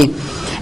Mashariki.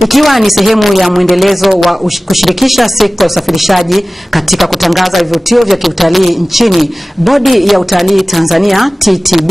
Ikiwa ni sehemu ya mwendelezo wa kushirikisha sekta ya usafirishaji katika kutangaza vivutio vya kiutalii nchini, Bodi ya Utalii Tanzania TTB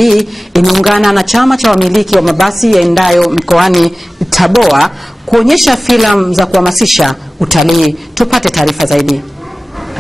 imeungana na chama cha wamiliki wa mabasi yaendayo mkoani Taboa kuonyesha filamu za kuhamasisha utalii. Tupate taarifa zaidi.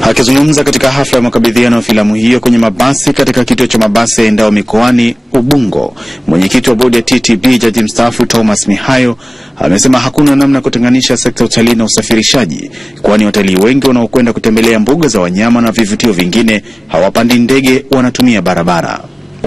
Akizungumza katika hafla ya makabidhiano ya filamu hiyo kwenye mabasi katika kituo cha mabasi yaendao mikoani Ubungo, mwenyekiti wa bodi ya TTB jaji mstaafu Thomas Mihayo amesema hakuna namna ya kutenganisha sekta ya utalii na usafirishaji, kwani watalii wengi wanaokwenda kutembelea mbuga za wanyama na vivutio vingine hawapandi ndege, wanatumia barabara.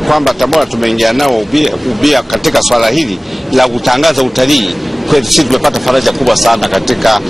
kwamba Tabora tumeingia nao ubia, ubia katika swala hili la kutangaza utalii. Kweli sisi tumepata faraja kubwa sana katika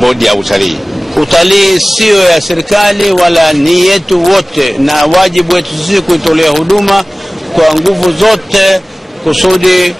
bodi ya utalii. Utalii siyo ya serikali wala ni yetu wote, na wajibu wetu sisi kuitolea huduma kwa nguvu zote, kusudi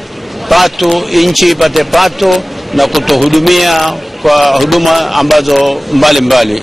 pato nchi ipate pato na kutohudumia kwa huduma ambazo mbalimbali mbali.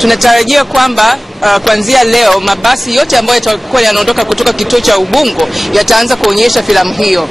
Tunatarajia kwamba uh, kuanzia leo mabasi yote ambayo yatakuwa yanaondoka kutoka kituo cha Ubungo yataanza kuonyesha filamu hiyo.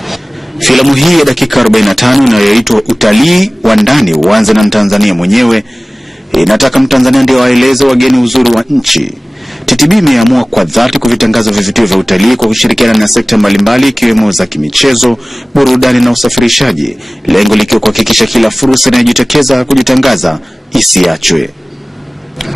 Filamu hii ya dakika 45 inayoitwa Utalii wa Ndani uanze na Mtanzania mwenyewe inataka Mtanzania ndio waeleze wageni uzuri wa nchi. TTB imeamua kwa dhati kuvitangaza vivutio vya utalii kwa kushirikiana na sekta mbalimbali ikiwemo za kimichezo, burudani na usafirishaji, lengo likiwa kuhakikisha kila fursa inayojitokeza kujitangaza isiachwe.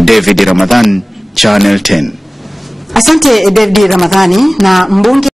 David Ramadhan, Channel 10. Asante David Ramadhani na mbunge